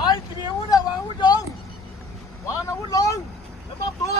ไรที่มีอาวุธอะวางอาวุธลงวางอาวุธลงแล้วมอบตัว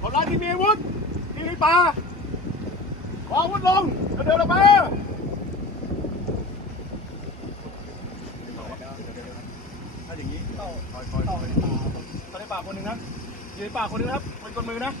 คนร้าที่มีอาวุธที่มีป่าวางอาวุธลงแล้วเดินออกมถ้าอย่างนี้เราคอยคอยคอยตอนป่าคนหนึ่งนะยืนป่าคนนึงครับเป็นคนมือนะ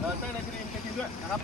เออเป็นในคดีในทีมด้วยนะครับ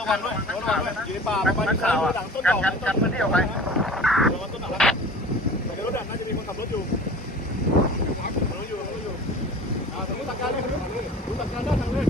ระวังด้วยระวังด้วยยืนป่าประมาณนี้หลังต้นดอกกันกันไปเที่ยวไปับรถอยู่ขับรถอยู่รถอยู่อ่าสมมติตักการได้ทางนี้สตักการได้ทางนี้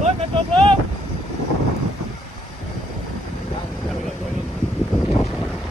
เฮ้ยเป็ตัวเพิ่ม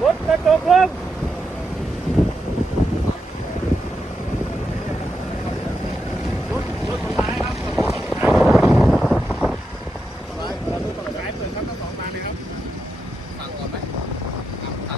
รถเป็ตัวเพิ่ม